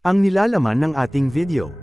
Ang nilalaman ng ating video.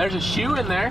There's a shoe in there.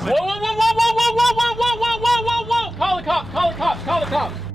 Whoa, whoa, whoa, whoa, whoa, whoa, whoa, whoa, whoa, whoa, whoa, whoa! Call the cops, call the cops, call the cops.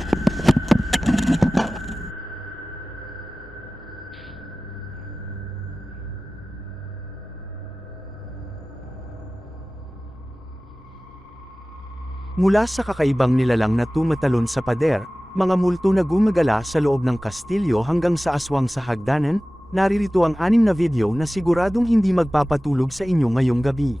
Mula sa kakaibang nilalang na tumatalon sa pader, mga multo na gumagala sa loob ng kastilyo hanggang sa aswang sa hagdanan, naririto ang anim na video na siguradong hindi magpapatulog sa inyo ngayong gabi.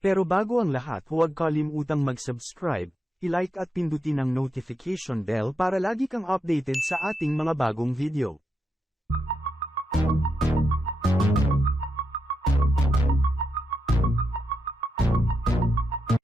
Pero bago ang lahat huwag kalimutang mag-subscribe, i-like at pindutin ang notification bell para lagi kang updated sa ating mga bagong video.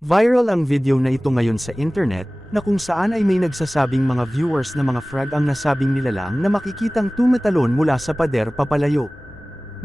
Viral ang video na ito ngayon sa internet, na kung saan ay may nagsasabing mga viewers na mga frag ang nasabing nilalang na makikitang tumatalon mula sa pader papalayo.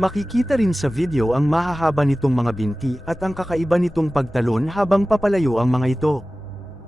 Makikita rin sa video ang mahahaba nitong mga binti at ang kakaiba nitong pagtalon habang papalayo ang mga ito.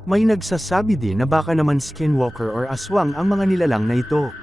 May nagsasabi din na baka naman skinwalker or aswang ang mga nilalang na ito.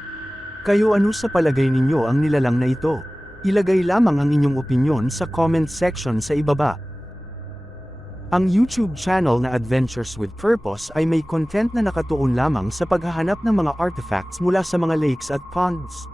Kayo ano sa palagay ninyo ang nilalang na ito? Ilagay lamang ang inyong opinyon sa comment section sa ibaba. Ang YouTube channel na Adventures with Purpose ay may content na nakatuon lamang sa paghahanap ng mga artifacts mula sa mga lakes at ponds.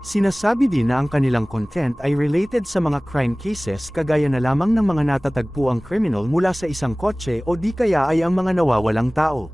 Sinasabi din na ang kanilang content ay related sa mga crime cases kagaya na lamang ng mga natatagpo ang criminal mula sa isang kotse o di kaya ay ang mga nawawalang tao.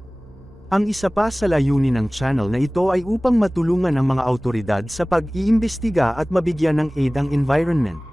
Ang isa pa sa layunin ng channel na ito ay upang matulungan ang mga autoridad sa pag-iimbestiga at mabigyan ng aid ang environment.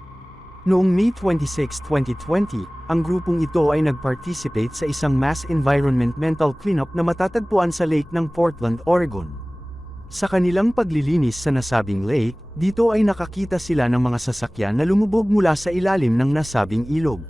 Noong May 26, 2020, ang grupong ito ay nag-participate sa isang mass environmental cleanup na matatagpuan sa lake ng Portland, Oregon. Sa kanilang paglilinis sa nasabing lake, dito ay nakakita sila ng mga sasakyan na lumubog mula sa ilalim ng nasabing ilog.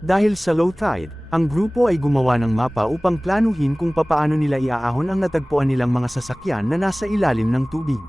Dahil sa low tide, ang grupo ay gumawa ng mapa upang planuhin kung papaano nila iaahon ang natagpuan nilang mga sasakyan na nasa ilalim ng tubig.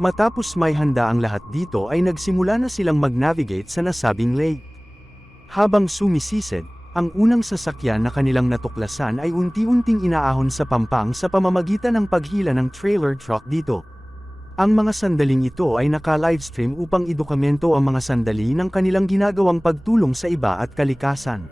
Matapos may handa ang lahat dito ay nagsimula na silang mag-navigate sa nasabing lake. Habang sumisisid, ang unang sasakyan na kanilang natuklasan ay unti-unting inaahon sa pampang sa pamamagitan ng paghila ng trailer truck dito. Ang mga sandaling ito ay naka-livestream upang idokumento ang mga sandali ng kanilang ginagawang pagtulong sa iba at kalikasan.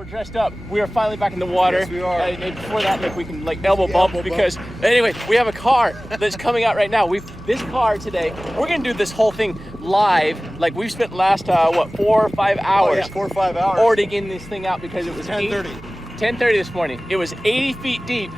We're dressed up. We are finally back in the water. Yes, we are. And before that, like we can like elbow bump elbow bump. because anyway, we have a car that's coming out right now. We've this car today. We're gonna do this whole thing live. Like we've spent last uh, what four or five hours yeah, four or five hours. already getting this thing out because it was 10:30. 10:30 this morning. It was 80 feet deep,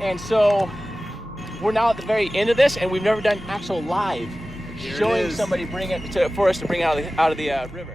and so we're now at the very end of this, and we've never done actual live Here showing somebody bring it to, for us to bring out of the, out of the uh, river.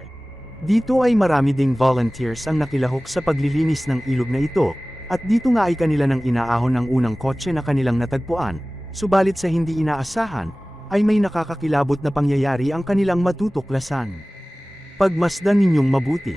Dito ay marami ding volunteers ang nakilahok sa paglilinis ng ilog na ito, at dito nga ay kanila nang inaahon ng unang kotse na kanilang natagpuan, subalit sa hindi inaasahan, ay may nakakakilabot na pangyayari ang kanilang matutuklasan. Pagmasdan ninyong mabuti.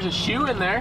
There's a shoe in there.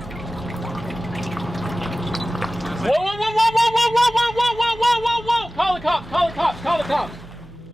Whoa, whoa, whoa, whoa, whoa, whoa, whoa, whoa, whoa, whoa, whoa, whoa, whoa! Call the cops, call the cops, call the cops.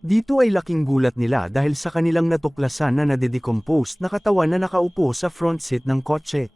Dito ay laking gulat nila dahil sa kanilang natuklasan na nade-decompose na katawan na nakaupo sa front seat ng kotse.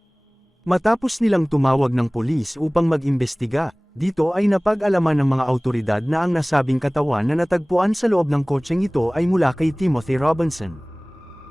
Matapos nilang tumawag ng polis upang mag-imbestiga, dito ay napag-alaman ng mga autoridad na ang nasabing katawan na natagpuan sa loob ng kotseng ito ay mula kay Timothy Robinson.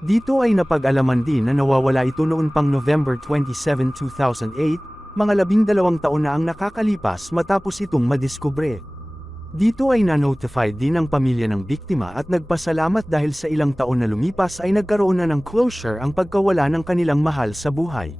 Dito ay napag-alaman din na nawawala ito noon pang November 27, 2008, mga labing dalawang taon na ang nakakalipas matapos itong madiskubre. Dito ay na-notify din ang pamilya ng biktima at nagpasalamat dahil sa ilang taon na lumipas ay nagkaroon na ng closure ang pagkawala ng kanilang mahal sa buhay.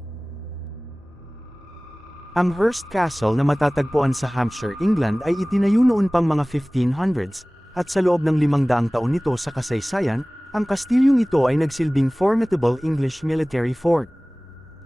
Ang Hearst Castle na matatagpuan sa Hampshire, England ay itinayo noon pang mga 1500s, at sa loob ng limang daang taon nito sa kasaysayan, ang kastilyong ito ay nagsilbing formidable English military fort.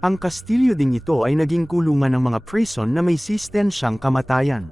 Ang kastilyo ding ito ay naging kulungan ng mga prison na may sistensyang kamatayan.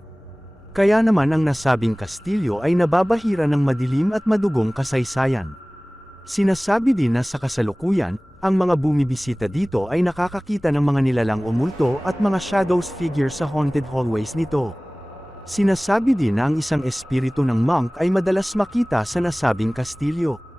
Kaya naman ang nasabing kastilyo ay nababahira ng madilim at madugong kasaysayan. Sinasabi din na sa kasalukuyan, ang mga bumibisita dito ay nakakakita ng mga nilalang o multo at mga shadows figure sa haunted hallways nito. Sinasabi din na ang isang espiritu ng monk ay madalas makita sa nasabing kastilyo.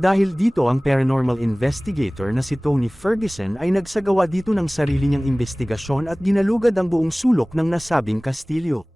Dahil dito ang paranormal investigator na si Tony Ferguson ay nagsagawa dito ng sarili niyang investigasyon at ginalugad ang buong sulok ng nasabing kastilyo.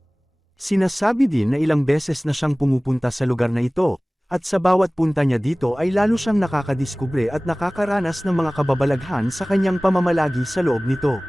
Sinasabi din na ilang beses na siyang pumupunta sa lugar na ito, at sa bawat punta niya dito ay lalo siyang nakakadiskubre at nakakaranas ng mga kababalaghan sa kanyang pamamalagi sa loob nito.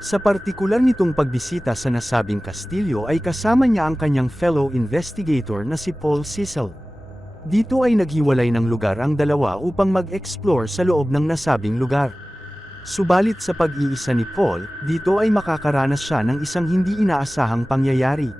Sa partikular nitong pagbisita sa nasabing kastilyo ay kasama niya ang kanyang fellow investigator na si Paul Cecil. Dito ay naghiwalay ng lugar ang dalawa upang mag-explore sa loob ng nasabing lugar. Subalit sa pag-iisa ni Paul, dito ay makakaranas siya ng isang hindi inaasahang pangyayari.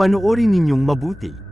Panoorin ninyong mabuti.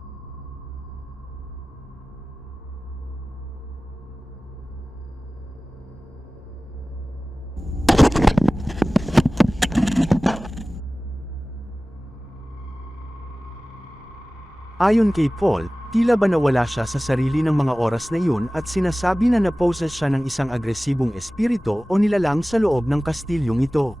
Ayon kay Paul, tila ba nawala siya sa sarili ng mga oras na iyon at sinasabi na naposes siya ng isang agresibong espiritu o nilalang sa loob ng kastilyong ito.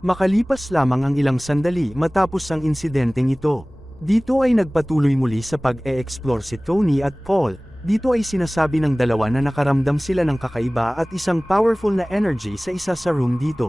Makalipas lamang ang ilang sandali matapos ang insidenteng ito. Dito ay nagpatuloy muli sa pag-e-explore si Tony at Paul, dito ay sinasabi ng dalawa na nakaramdam sila ng kakaiba at isang powerful na energy sa isa sa room dito.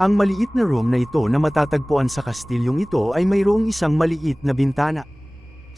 Ang maliit na room na ito na matatagpuan sa kastilyong ito ay mayroong isang maliit na bintana.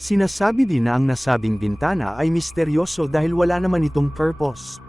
Sinasabi din na ang nasabing bintana ay misteryoso dahil wala naman itong purpose.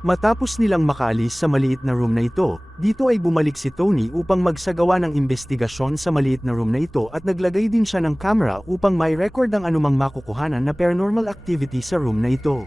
Matapos nilang makaalis sa maliit na room na ito, dito ay bumalik si Tony upang magsagawa ng investigasyon sa maliit na room na ito at naglagay din siya ng camera upang may record ang anumang makukuhanan na paranormal activity sa room na ito.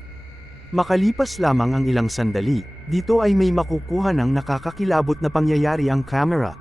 Makalipas lamang ang ilang sandali, dito ay may makukuha ng nakakakilabot na pangyayari ang camera.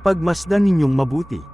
Pagmasdan ninyong mabuti.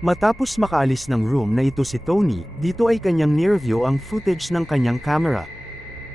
Matapos makaalis ng room na ito si Tony, dito ay kanyang near-view ang footage ng kanyang camera.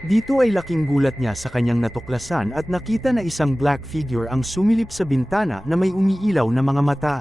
Dito ay laking gulat niya sa kanyang natuklasan at nakita na isang black figure ang sumilip sa bintana na may umiilaw na mga mata.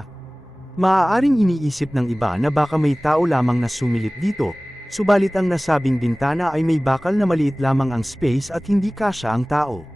Maaaring iniisip ng iba na baka may tao lamang na sumilip dito, subalit ang nasabing bintana ay may bakal na maliit lamang ang space at hindi kasya ang tao.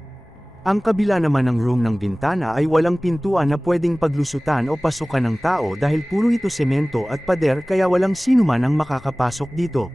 Ang kabila naman ng room ng bintana ay walang pintuan na pwedeng paglusutan o pasukan ng tao dahil puro ito semento at pader kaya walang sino man ang makakapasok dito.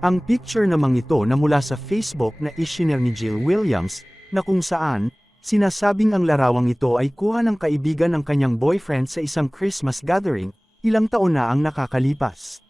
Ang picture namang ito na mula sa Facebook na isinare ni Jill Williams, na kung saan, sinasabing ang larawang ito ay kuha ng kaibigan ng kanyang boyfriend sa isang Christmas gathering, ilang taon na ang nakakalipas.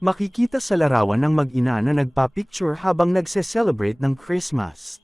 Makikita sa larawan ng mag-ina na nagpa-picture habang nagse-celebrate ng Christmas.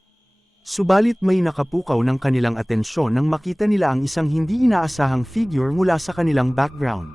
Subalit may nakapukaw ng kanilang atensyon nang makita nila ang isang hindi inaasahang figure mula sa kanilang background.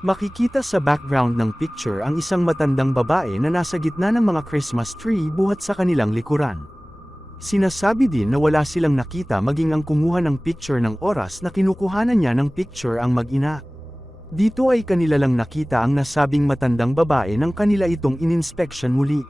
Makikita sa background ng picture ang isang matandang babae na nasa gitna ng mga Christmas tree buhat sa kanilang likuran. Sinasabi din na wala silang nakita maging ang kumuha ng picture ng oras na kinukuhanan niya ng picture ang mag-ina. Dito ay kanila lang nakita ang nasabing matandang babae nang kanila itong ininspeksyon muli.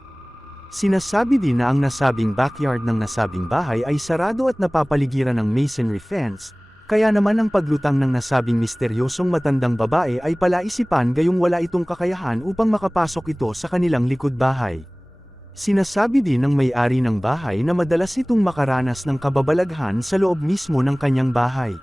Sinasabi din na ang nasabing backyard ng nasabing bahay ay sarado at napapaligiran ng masonry fence, kaya naman ang paglutang ng nasabing misteryosong matandang babae ay palaisipan gayong wala itong kakayahan upang makapasok ito sa kanilang likod bahay. Sinasabi din ng may-ari ng bahay na madalas itong makaranas ng kababalaghan sa loob mismo ng kanyang bahay.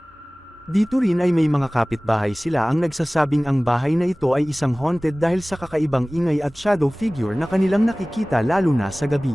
Dito rin ay may mga kapitbahay sila ang nagsasabing ang bahay na ito ay isang haunted dahil sa kakaibang ingay at shadow figure na kanilang nakikita lalo na sa gabi.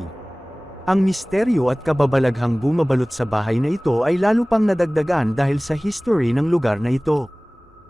Ang misteryo at kababalaghang bumabalot sa bahay na ito ay lalo pang nadagdagan dahil sa history ng lugar na ito.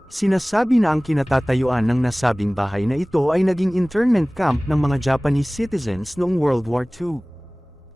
Sinasabi na ang kinatatayuan ng nasabing bahay na ito ay naging internment camp ng mga Japanese citizens noong World War II.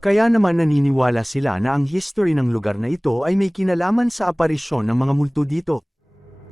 Kaya naman naniniwala sila na ang history ng lugar na ito ay may kinalaman sa aparisyon ng mga multo dito.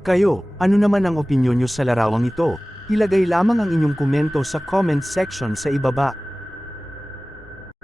Kayo, ano naman ang opinyon nyo sa larawang ito? Ilagay lamang ang inyong komento sa comment section sa ibaba.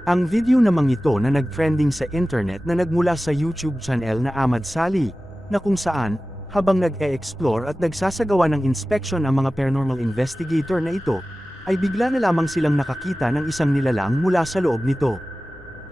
Ang video namang ito na nag-trending sa internet na nagmula sa YouTube channel na Ahmad Sali, na kung saan, habang nag-e-explore at nagsasagawa ng inspection ang mga paranormal investigator na ito, ay bigla na lamang silang nakakita ng isang nilalang mula sa loob nito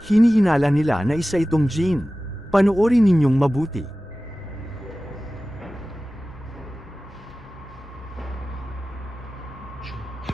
Hinihinala nila na isa itong Jin. Panoorin ninyong mabuti.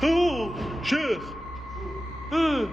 اوه شيخ إيه.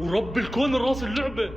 ورب الكون الراس اللعبه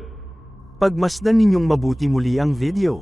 Pagmasdan ninyong mabuti muli ang video.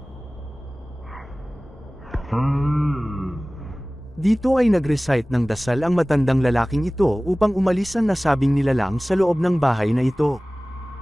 Dito ay nag-recite ng dasal ang matandang lalaking ito upang umalis ang nasabing nilalang sa loob ng bahay na ito.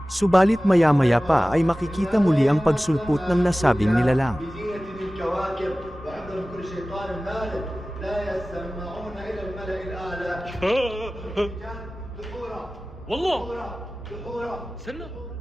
Subalit maya-maya pa ay makikita muli ang pagsulpot ng nasabing nilalang.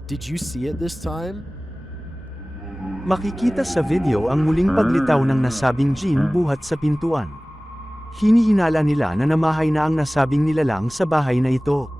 Did you see it this time? Makikita sa video ang muling paglitaw ng nasabing jin buhat sa pintuan. Hinihinala nila na namahay na ang nasabing nilalang sa bahay na ito.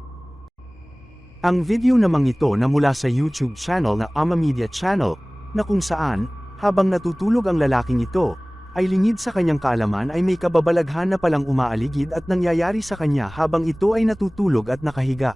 Ang video namang ito na mula sa YouTube channel na Ama Media Channel, na kung saan, habang natutulog ang lalaking ito, ay lingid sa kanyang kaalaman ay may kababalaghan na palang umaaligid at nangyayari sa kanya habang ito ay natutulog at nakahiga.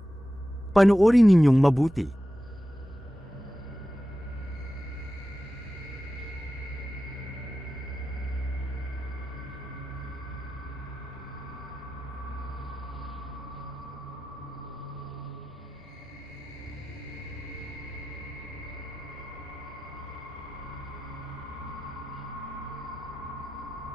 Panoorin ninyong mabuti.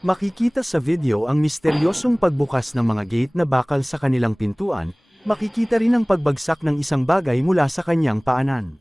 Makikita sa video ang misteryosong pagbukas ng mga gate na bakal sa kanilang pintuan, makikita rin ang pagbagsak ng isang bagay mula sa kanyang paanan.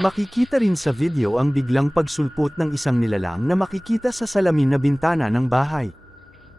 Makikita rin sa video ang biglang pagsulpot ng isang nilalang na makikita sa salamin na bintana ng bahay.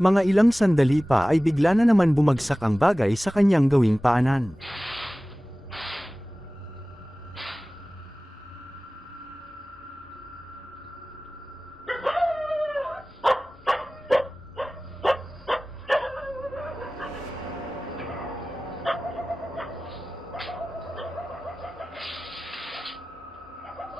Mga ilang sandali pa ay bigla na naman bumagsak ang bagay sa kanyang gawing paanan.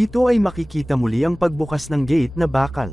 Dito ay makikita muli ang pagbukas ng gate na bakal.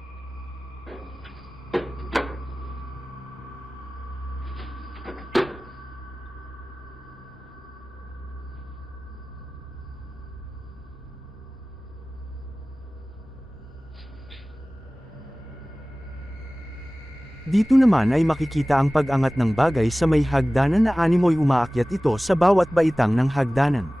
Dito naman ay makikita ang pag-angat ng bagay sa may hagdanan na animoy umaakyat ito sa bawat baitang ng hagdanan.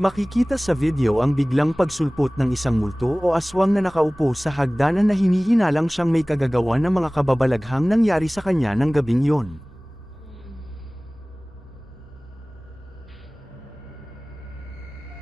Makikita sa video ang biglang pagsulpot ng isang multo o aswang na nakaupo sa hagdanan na hinihinalang siyang may kagagawa ng mga kababalaghang nangyari sa kanya ng gabing yon.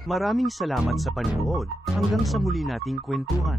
Maraming salamat sa panonood, hanggang sa muli nating kwentuhan.